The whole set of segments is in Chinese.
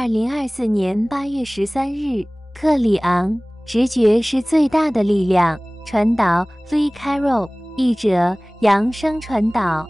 二零二四年八月十三日，克里昂，直觉是最大的力量。传导 V Carol，译者杨生传导。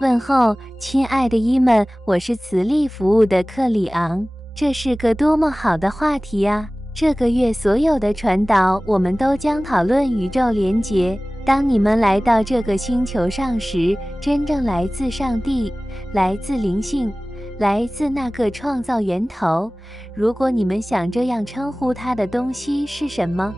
问候，亲爱的伊们，我是磁力服务的克里昂。这是个多么好的话题啊！这个月所有的传导，我们都将讨论宇宙连结。当你们来到这个星球上时，真正来自上帝，来自灵性，来自那个创造源头。如果你们想这样称呼它的东西是什么？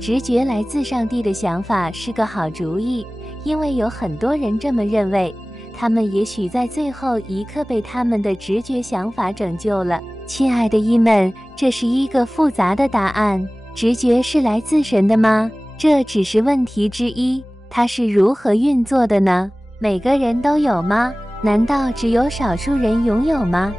直觉来自上帝的想法是个好主意，因为有很多人这么认为。他们也许在最后一刻被他们的直觉想法拯救了。亲爱的伊们，这是一个复杂的答案。直觉是来自神的吗？这只是问题之一。它是如何运作的呢？每个人都有吗？难道只有少数人拥有吗？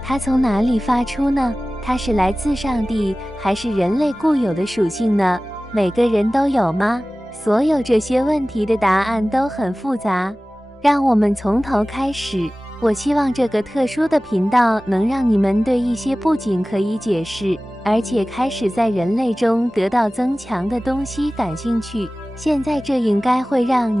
它从哪里发出呢？它是来自上帝，还是人类固有的属性呢？每个人都有吗？所有这些问题的答案都很复杂。让我们从头开始。我希望这个特殊的频道能让你们对一些不仅可以解释，而且开始在人类中得到增强的东西感兴趣。现在这应该会让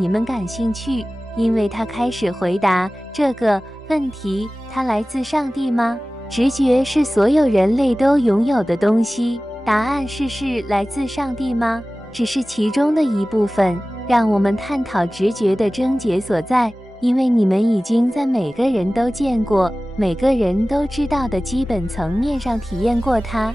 你们感兴趣，因为他开始回答这个问题：它来自上帝吗？直觉是所有人类都拥有的东西。答案是是来自上帝吗？只是其中的一部分。让我们探讨直觉的症结所在。因为你们已经在每个人都见过、每个人都知道的基本层面上体验过它，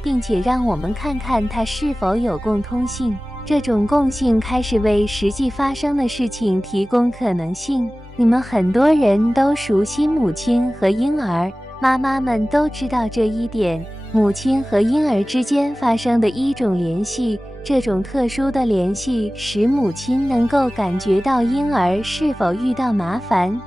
并且让我们看看它是否有共通性。这种共性开始为实际发生的事情提供可能性。你们很多人都熟悉母亲和婴儿，妈妈们都知道这一点：母亲和婴儿之间发生的一种联系。这种特殊的联系使母亲能够感觉到婴儿是否遇到麻烦，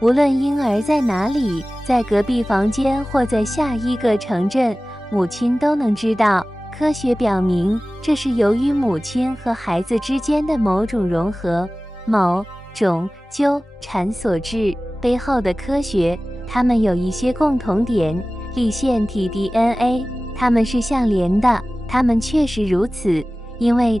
无论婴儿在哪里，在隔壁房间或在下一个城镇，母亲都能知道。科学表明，这是由于母亲和孩子之间的某种融合、某种纠缠所致。背后的科学，它们有一些共同点：立腺体 DNA，它们是相连的，它们确实如此。因为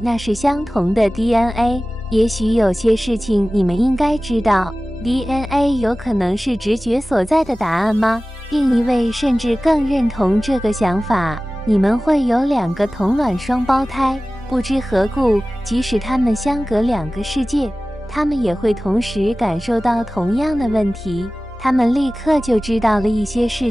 那是相同的 DNA，也许有些事情你们应该知道。DNA 有可能是直觉所在的答案吗？另一位甚至更认同这个想法。你们会有两个同卵双胞胎，不知何故，即使他们相隔两个世界，他们也会同时感受到同样的问题。他们立刻就知道了一些事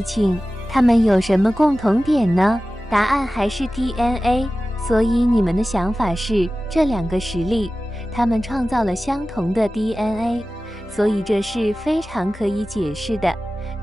情。他们有什么共同点呢？答案还是 DNA。所以你们的想法是这两个实例，他们创造了相同的 DNA，所以这是非常可以解释的。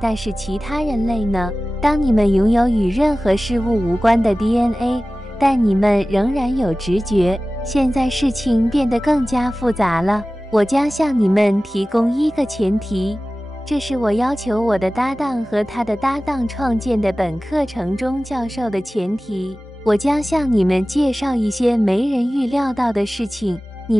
但是其他人类呢？当你们拥有与任何事物无关的 DNA，但你们仍然有直觉。现在事情变得更加复杂了。我将向你们提供一个前提，这是我要求我的搭档和他的搭档创建的本课程中教授的前提。我将向你们介绍一些没人预料到的事情。你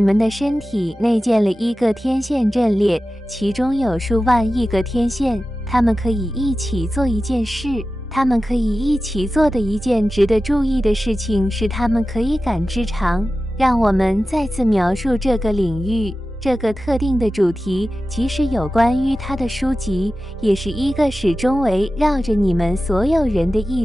们的身体内建了一个天线阵列，其中有数万亿个天线，他们可以一起做一件事。他们可以一起做的一件值得注意的事情是，他们可以感知长。让我们再次描述这个领域。这个特定的主题，即使有关于它的书籍，也是一个始终围绕着你们所有人的意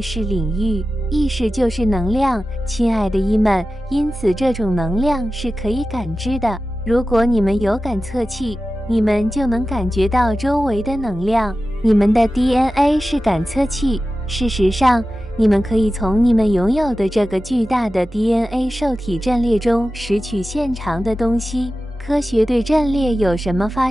识领域。意识就是能量，亲爱的伊们，因此这种能量是可以感知的。如果你们有感测器，你们就能感觉到周围的能量。你们的 DNA 是感测器。事实上，你们可以从你们拥有的这个巨大的 DNA 受体阵列中拾取现场的东西。科学对阵列有什么发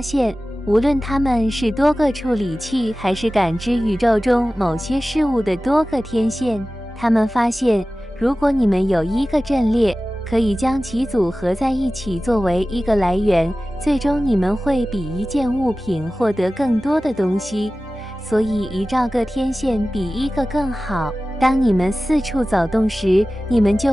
现？无论它们是多个处理器，还是感知宇宙中某些事物的多个天线，他们发现，如果你们有一个阵列，可以将其组合在一起作为一个来源，最终你们会比一件物品获得更多的东西。所以，一兆个天线比一个更好。当你们四处走动时，你们就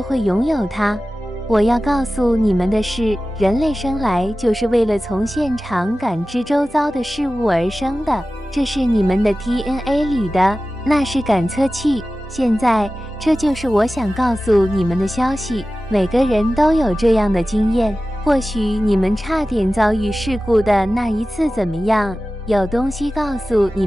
会拥有它。我要告诉你们的是，人类生来就是为了从现场感知周遭的事物而生的，这是你们的 DNA 里的。那是感测器。现在，这就是我想告诉你们的消息。每个人都有这样的经验。或许你们差点遭遇事故的那一次怎么样？有东西告诉你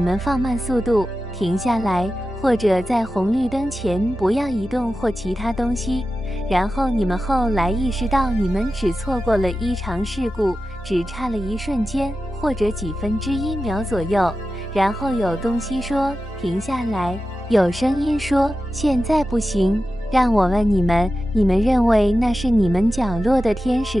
们放慢速度，停下来，或者在红绿灯前不要移动或其他东西。然后你们后来意识到，你们只错过了一场事故，只差了一瞬间或者几分之一秒左右。然后有东西说停下来，有声音说现在不行。让我问你们：你们认为那是你们角落的天使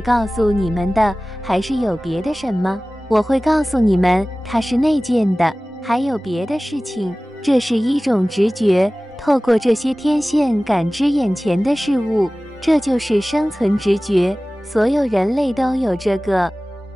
告诉你们的，还是有别的什么？我会告诉你们，它是内建的，还有别的事情。这是一种直觉。透过这些天线感知眼前的事物，这就是生存直觉。所有人类都有这个。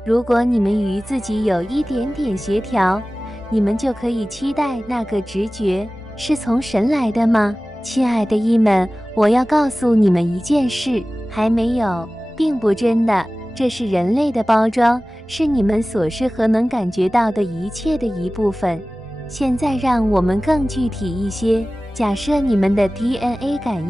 如果你们与自己有一点点协调，你们就可以期待那个直觉是从神来的吗？亲爱的伊们，我要告诉你们一件事，还没有，并不真的。这是人类的包装，是你们所适合能感觉到的一切的一部分。现在让我们更具体一些。假设你们的 DNA 感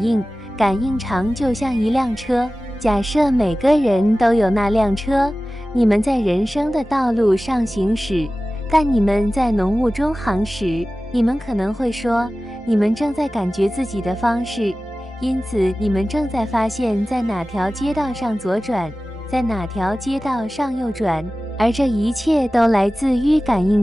应感应长就像一辆车，假设每个人都有那辆车，你们在人生的道路上行驶，但你们在浓雾中行驶，你们可能会说，你们正在感觉自己的方式，因此你们正在发现，在哪条街道上左转，在哪条街道上右转，而这一切都来自于感应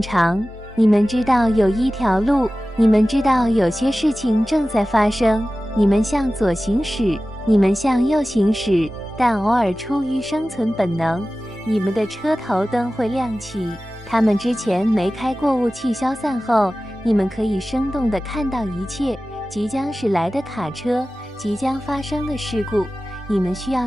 场。你们知道有一条路。你们知道有些事情正在发生，你们向左行驶，你们向右行驶，但偶尔出于生存本能，你们的车头灯会亮起。他们之前没开过，雾气消散后，你们可以生动地看到一切即将驶来的卡车，即将发生的事故。你们需要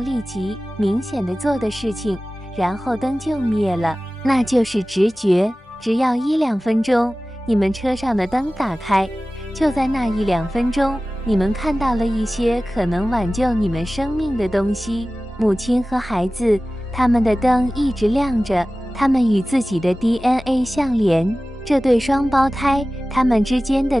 立即、明显地做的事情，然后灯就灭了，那就是直觉。只要一两分钟。你们车上的灯打开，就在那一两分钟，你们看到了一些可能挽救你们生命的东西。母亲和孩子，他们的灯一直亮着，他们与自己的 DNA 相连。这对双胞胎，他们之间的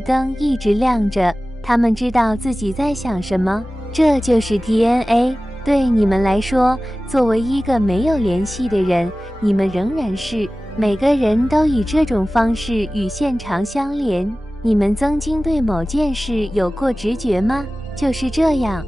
灯一直亮着，他们知道自己在想什么。这就是 DNA。对你们来说，作为一个没有联系的人，你们仍然是。每个人都以这种方式与现场相连。你们曾经对某件事有过直觉吗？就是这样。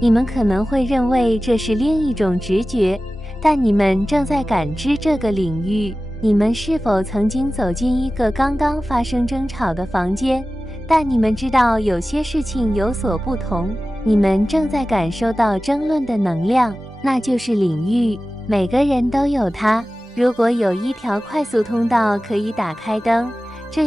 你们可能会认为这是另一种直觉，但你们正在感知这个领域。你们是否曾经走进一个刚刚发生争吵的房间？但你们知道有些事情有所不同。你们正在感受到争论的能量，那就是领域。每个人都有它。如果有一条快速通道可以打开灯，这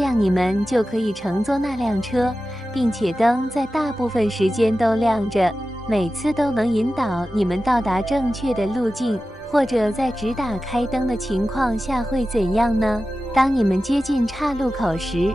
样你们就可以乘坐那辆车，并且灯在大部分时间都亮着，每次都能引导你们到达正确的路径。或者在只打开灯的情况下会怎样呢？当你们接近岔路口时，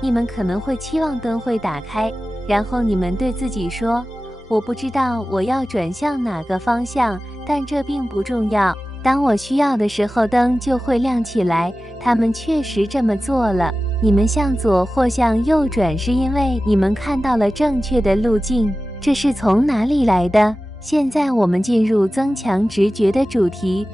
你们可能会期望灯会打开，然后你们对自己说：“我不知道我要转向哪个方向，但这并不重要。”当我需要的时候，灯就会亮起来。他们确实这么做了。你们向左或向右转，是因为你们看到了正确的路径。这是从哪里来的？现在我们进入增强直觉的主题，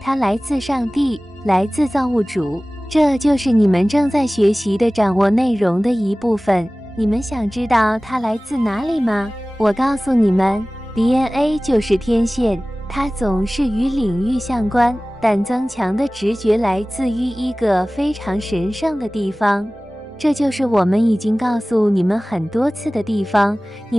它来自上帝，来自造物主。这就是你们正在学习的掌握内容的一部分。你们想知道它来自哪里吗？我告诉你们，DNA 就是天线。它总是与领域相关，但增强的直觉来自于一个非常神圣的地方，这就是我们已经告诉你们很多次的地方。你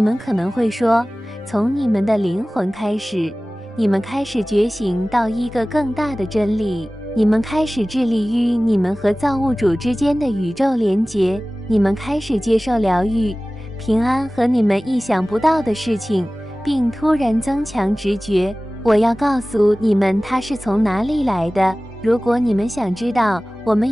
们可能会说，从你们的灵魂开始，你们开始觉醒到一个更大的真理，你们开始致力于你们和造物主之间的宇宙连结，你们开始接受疗愈、平安和你们意想不到的事情，并突然增强直觉。我要告诉你们，它是从哪里来的。如果你们想知道，我们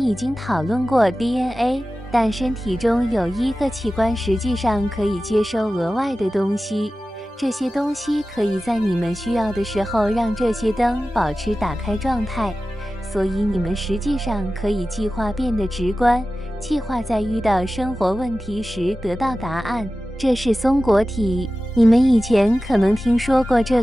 已经讨论过 DNA，但身体中有一个器官实际上可以接收额外的东西。这些东西可以在你们需要的时候让这些灯保持打开状态。所以你们实际上可以计划变得直观，计划在遇到生活问题时得到答案。这是松果体，你们以前可能听说过这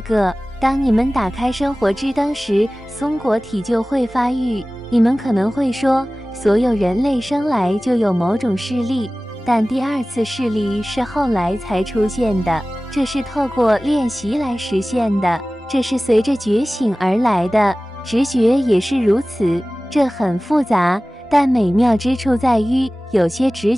个。当你们打开生活之灯时，松果体就会发育。你们可能会说，所有人类生来就有某种视力，但第二次视力是后来才出现的，这是透过练习来实现的，这是随着觉醒而来的。直觉也是如此，这很复杂，但美妙之处在于，有些直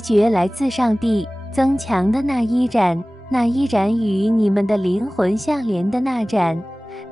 觉来自上帝增强的那一盏，那一盏与你们的灵魂相连的那盏。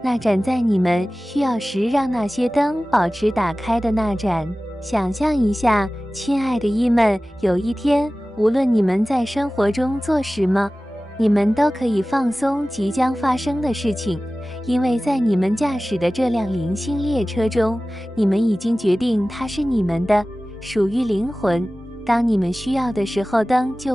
那盏在你们需要时让那些灯保持打开的那盏。想象一下，亲爱的伊们，有一天，无论你们在生活中做什么，你们都可以放松即将发生的事情，因为在你们驾驶的这辆灵性列车中，你们已经决定它是你们的，属于灵魂。当你们需要的时候，灯就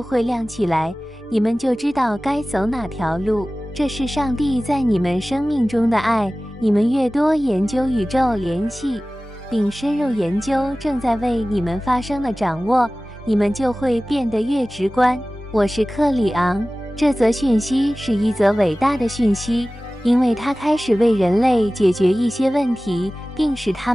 会亮起来，你们就知道该走哪条路。这是上帝在你们生命中的爱。你们越多研究宇宙联系，并深入研究正在为你们发生的掌握，你们就会变得越直观。我是克里昂。这则讯息是一则伟大的讯息，因为它开始为人类解决一些问题，并使他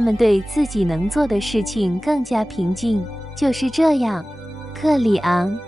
们对自己能做的事情更加平静。就是这样，克里昂。